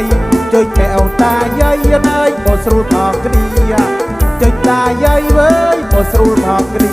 ថ្មីជួយកែវតាយាយណើយមកស្រួលផងគ្នាជួយតាយាយវើយមកស្រួលផងគ្នា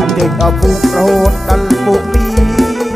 អញ្ជើញដល់ពូករហូតដល់ពូមី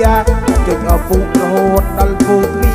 អញ្ជើញដល់ពូករហូតដល់ពូមី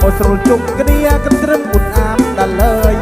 មកស្រួលជុំគ្នាកត្រឹមមុនអាមដល់ហើយ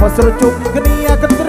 មកស្រួលជុំគ្នាកត្រឹមមុនអាម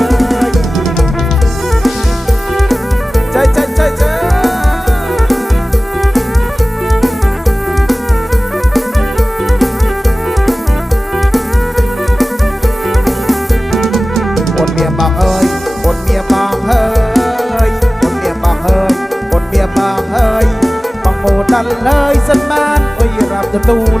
ទទួល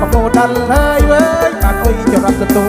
ក៏ពោដល់ហើយវើយបានអុយចរិតទទួ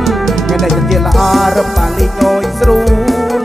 លមានតែទៀតល្អរំបាលីអុយស្រួល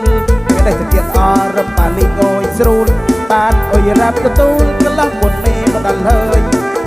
មានតែទៀតអរំបាលីអុយស្រួលបានអុយរាប់ទទួលកន្លះពុនមេក៏ដល់ហើយ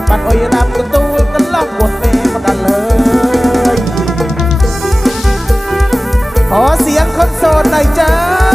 បានអុយរាប់ទទួលកន្លះពុនមេក៏ដល់ហើយអោសៀងខុនសូនណៃចា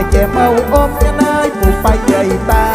មិនចេះអោអមញណាយពុបយ័យតា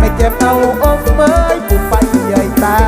មិនចេះអោអមអើយពុបយ័យតា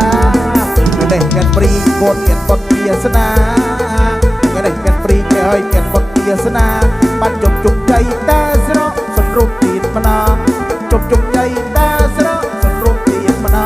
នេះមានព្រីគាត់មានបុគ្គវាសនានេះមានព្រីហើយមានបុគ្គវាសនាបានជុំជុំចៃតាស្រកសម្រុបទីម្ដងជុំជុំចៃតាស្រកសម្រុបទីម្ដ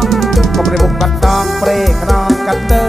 ងកុំរេបុកកាត់តងព្រេខ្នងកាត់ទៅ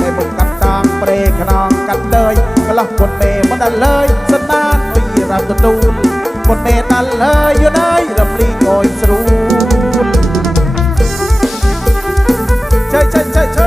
តែបុកកាត់តងព្រេខ្នងកាត់ទៅកន្លោះពុតទេមិនដល់លើយ ទទួលប៉ុន្តែដល់ហើយយូរហើយរំលីកយស្រួលចៃចៃចៃចៃ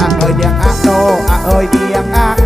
អើយអ្នកអាក់ដោអើយអ្នកអាក់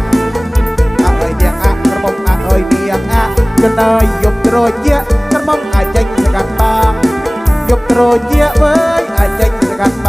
អើយអ្នកអាក់ក្រមុំអើយអ្នកអាក់កណ្ដាយយប់ត្រជា ត្រជាអើយអាចចេញសកាត់ប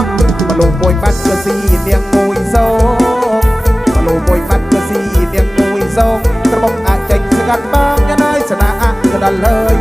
ងមកលោមួយបាត់ក៏ស៊ីនាងមួយសងមកលោមួយបាត់ក៏ស៊ីនាងមួយសងត្របងអាចចេញសកាត់បងញ៉ាំហើយស្នាអក៏ដល់ហើយ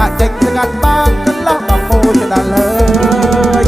អាចចេញសកាត់បងកន្លោះដល់មួយក៏ដល់ហើយ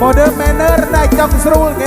Border manner ដែលចង់ស្រួលគេ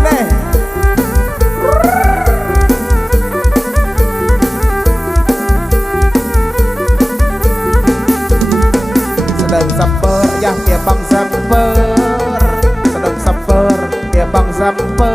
សាប់ពើ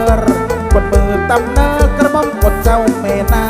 គាត់មើលតាមណើក្រមុំគាត់ចៅមេណា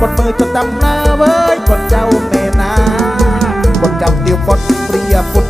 គាត់មើលទៅតាមណើវើយគាត់ចៅមេណាគាត់ចៅទៀវពត់ព្រាពុតទៀវតា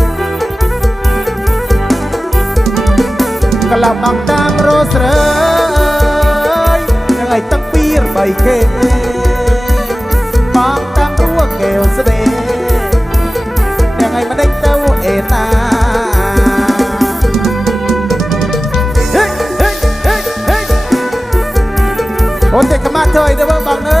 អូនតែក្មាត់ជួយទៅបងនើ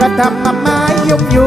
កថាម៉ាម៉ាយំយូ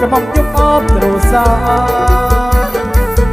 កុំយំអបទ្រូស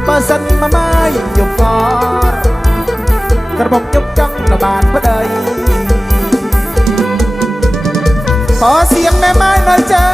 បើសិនម៉ាម៉ាយំអរក្រមុំយំចង់ទៅបានប្តីបើសៀងម៉ែម៉ាយនៅចា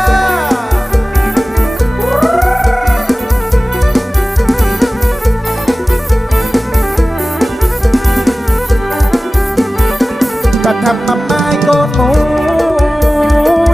បាត់ថាអមាយកូនមួ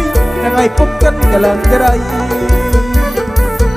យនឹងឲ្យពុកកិនកលឹងក្រៃ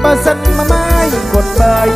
បើសិនម៉ម៉ាយកូនបាយ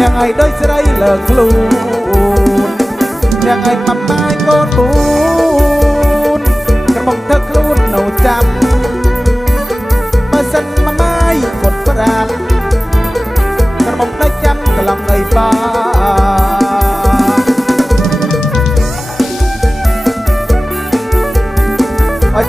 នឹងឲ្យដូចស្រីលើខ្លួននឹងឲ្យអមាយកូនមួយក្រមុំធ្វើខ្លួននៅចាំបើសិនម៉ម៉ាយកូនប្រាក្រមុំទៅចាំកន្លងអីបា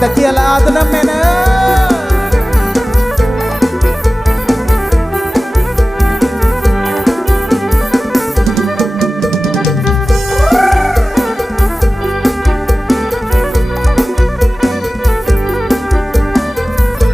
te kiela de la mena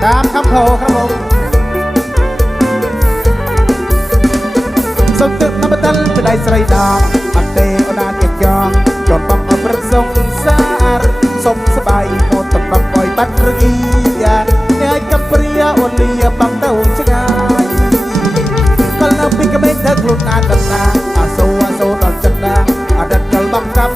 Tam khắp hồ khắp hồ Sông tự nó bắt tân Bên đây sợi đỏ Mặt tê ô đa kẹt giòn Còn bóng ở bất sông xa ណប់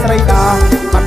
ដលក្តីស្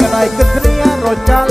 ក៏ឲ្យគិតគ្នារត់ចល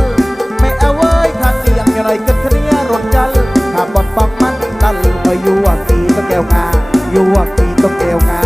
ម៉ែអៅអើយខាងនាងក៏ឲ្យគិតគ្នារត់ចលថាបនបំមិនដល់ឲ្យយូអាគីទៅកែវងាយូអាគីទៅកែវងា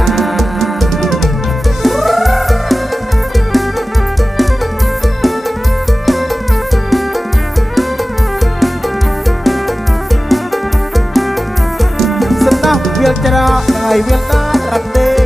ស្ដាប់វាលច្រកហើយវាលដារ៉ាត់ដេក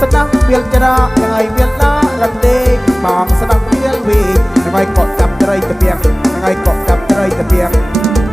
ស្ដាប់វាលច្រកហើយវាលដារ៉ាត់ដេកបងស្ដាប់ វាលវិញហើយកត់ចាប់ត្រីតាពីងហើយកត់ចាប់ត្រីតាពីង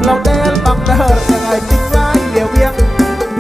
ឡូដែលបងដើរហើយទិញវាយវាវៀង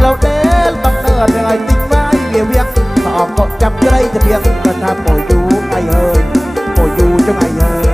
ឡូដែលបងដើរហើយទិញវាយវាវៀងតអកត់ចាប់ត្រីតាពីងគាត់ថាពោយូអីហើយពោយូចុងអីហើយ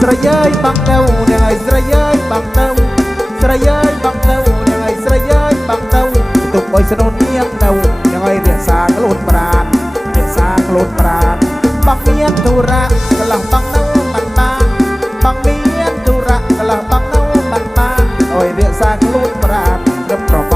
ស្រីអើយបាំងទៅ អ្នកឲ្យស្រីអើយបាំងទៅស្រីអើយបាំងទៅអ្នកឲ្យស្រីអើយបាំងទៅទុកឲ្យស្នូននាងនៅអ្នកឲ្យរក្សាខ្លួនប្រាណរក្សាខ្លួនប្រាណបាំងមានទុរៈកន្លះបាំងនៅមិនបានបាំងមានទុរៈកន្លះបាំងនៅមិនបានអើយរក្សាខ្លួនប្រាណរឹបប្រប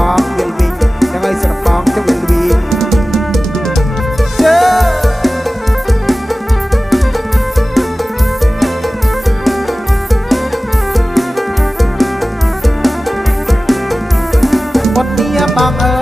អត់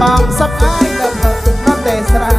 Bang sap ai dah pe, no tesra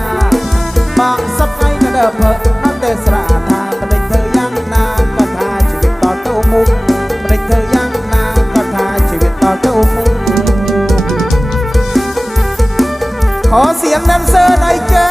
Bang sap ai dah pe, no tesra Tha bedek thơ yang na, ko tha ชีวิตต่อเต้ามุกbedek thơ yang na, ko tha ชีวิตต่อเต้ามุก ขอเสียงแดนเซอร์หน่อยจ้า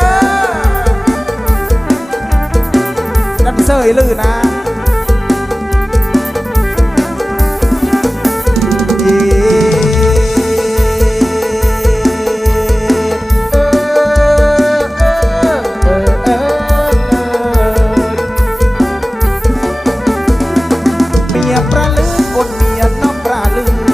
แดนเซอร์อย่าลือนะ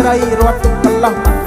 แต่ได้ใส่ร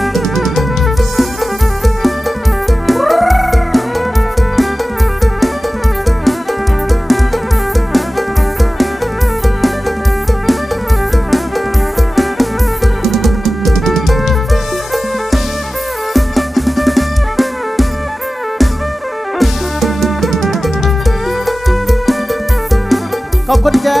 ขอบคุณจ้า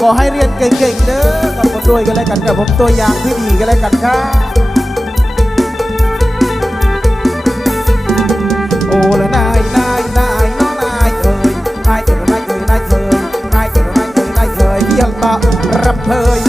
ขอให้เรียนเก่งๆเด้อขอบคุณด้วยกันแล้วกันกับผมตัวอย่างที่ดีกันแล้วกันครับโอ้ละนายนายนายน้องนายเอ่ยนายเอ่ยนายเอ่ยนายเอ่ยนายเอ่ยนายเอ่ยนายเอ่ยเยี่ยมบะรับเพย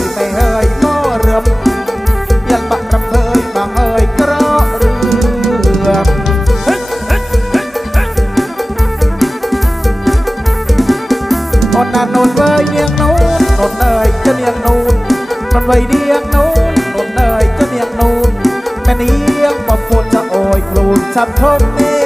สับทมนี่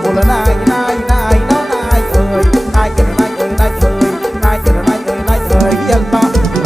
โอละนายนายนายน้อนายเอ่ยนายเกันนายเอ่ยนายเอ่ยนายเกันนายเอ่ยนายเอ่ยยี่ยงปะ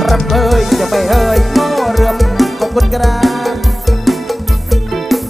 รำเอ่ยจะไปเอ่ยโม่เรื่อมขอบคุณกระดาน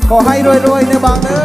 ขอให้รวยๆในบางเด้อ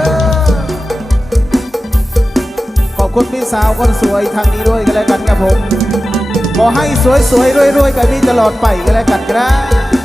ขอบคุณพี่สาวคนสวยทางนี้ด้วยกันแล้วกันครับผมขอให้สวยสวยรวยรวยๆกันนี้ตลอดไปกันแล้วกันครับ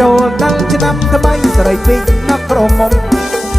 ចូលដល់ឆ្នាំថ្មីស្រីពេកណាក់ក្រមុំ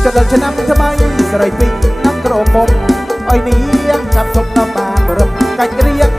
ចូលដល់ឆ្នាំថ្មីស្រីពេកណាក់ក្រមុំអុយនាងចាប់សុខដល់បានរឹបកាច់រៀង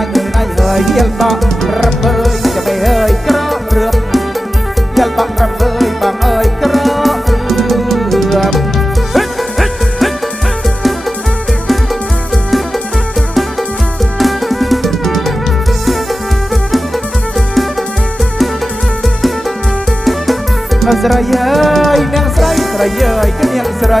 ស្រីអើយនាងស្រីស្រីអើយក៏នាងស្រី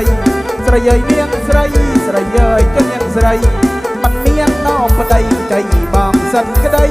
ស្រីអើយនាងស្រីស្រីអើយក៏នាងស្រីមិនមានណោប្តីចៃបងសិនក្តី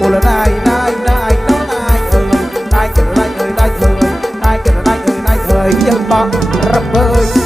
អូលណាយណាយណាយណាយអើយណាយកន្លែងអើយណាយអើយណាយកន្លែងអើយណាយអើយយើងបងរបើយ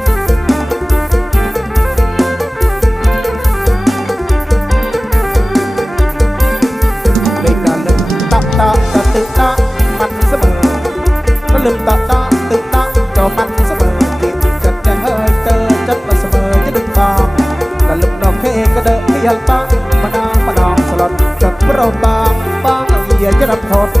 รับโทษ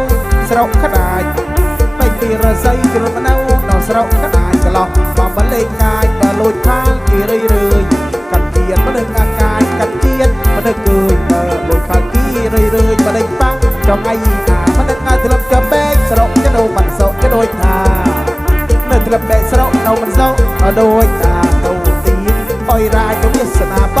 cabeça na barra.